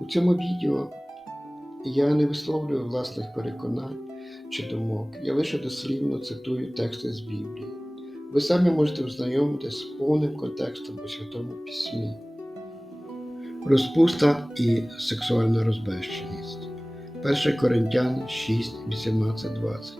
У цьому відео я не висловлюю власних переконань чи думок, я лише дослівно цитую тексти з Біблії. Ви самі можете ознайомитися з повним контекстом у Святому Письмі. Розпуста і сексуальна розбещеність. 1 Коринтян 6, 18, 20.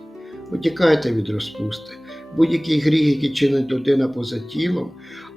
Утікайте від розпусти. Будь-який гріх, який чинить людина поза тілом,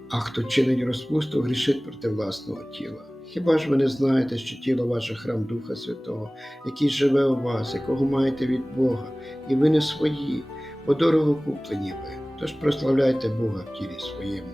а хто чинить розпусту, грішить проти власного тіла. Хіба ж ви не знаєте, що тіло ваше храм Духа Святого, який живе у вас, якого маєте від Бога, і ви не свої, бо дорого куплені ви. Тож прославляйте Бога в тілі своєму.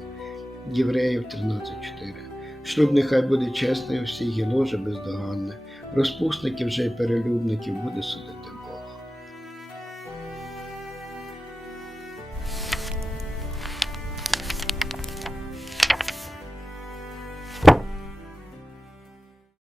Євреїв 13.4. Шлюб нехай буде чесний у всіх і ложе бездоганне, розпусників же й перелюбників буде судити